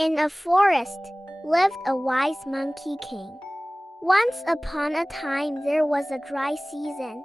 In a forest lived a wise monkey king. Once upon a time there was a dry season.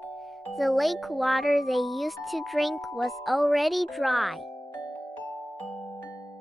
The lake water they used to drink was already dry.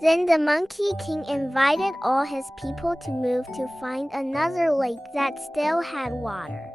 Then the Monkey King invited all his people to move to find another lake that still had water.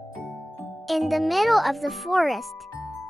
In the middle of the forest,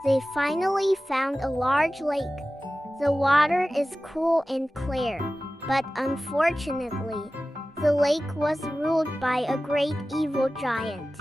they finally found a large lake. The water is cool and clear, but unfortunately, the lake was ruled by a great evil giant.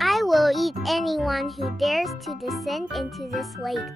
I will eat anyone who dares to descend into this lake,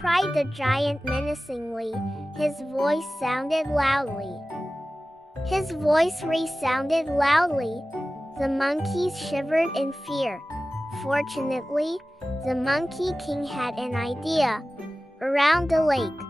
cried the giant menacingly. His voice sounded loudly. His voice resounded loudly. The monkeys shivered in fear. Fortunately, the Monkey King had an idea. Around the lake,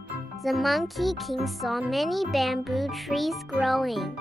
the Monkey King saw many bamboo trees growing.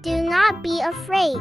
Do not be afraid.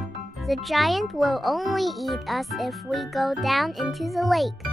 The giant will only eat us if we go down into the lake,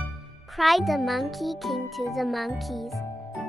cried the Monkey King to the monkeys.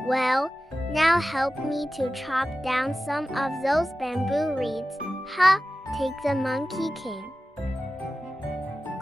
Well, now help me to chop down some of those bamboo reeds. Ha! Take the Monkey King.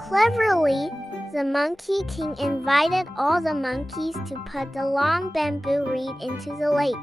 Cleverly, the Monkey King invited all the monkeys to put the long bamboo reed into the lake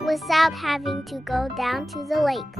without having to go down to the lake.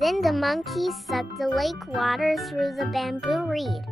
Then the monkeys sucked the lake water through the bamboo reed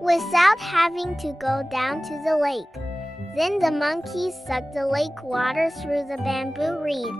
without having to go down to the lake. Then the monkeys sucked the lake water through the bamboo reed.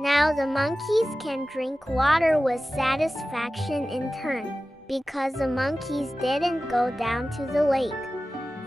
Now the monkeys can drink water with satisfaction in turn because the monkeys didn't go down to the lake.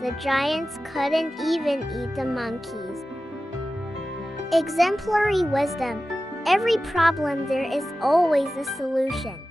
The giants couldn't even eat the monkeys. Exemplary wisdom. Every problem there is always a solution.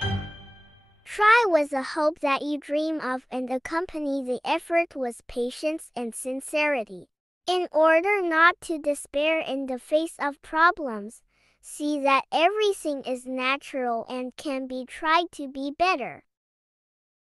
Try was the hope that you dream of and accompany the effort with patience and sincerity. In order not to despair in the face of problems, see that everything is natural and can be tried to be better.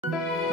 Thank you.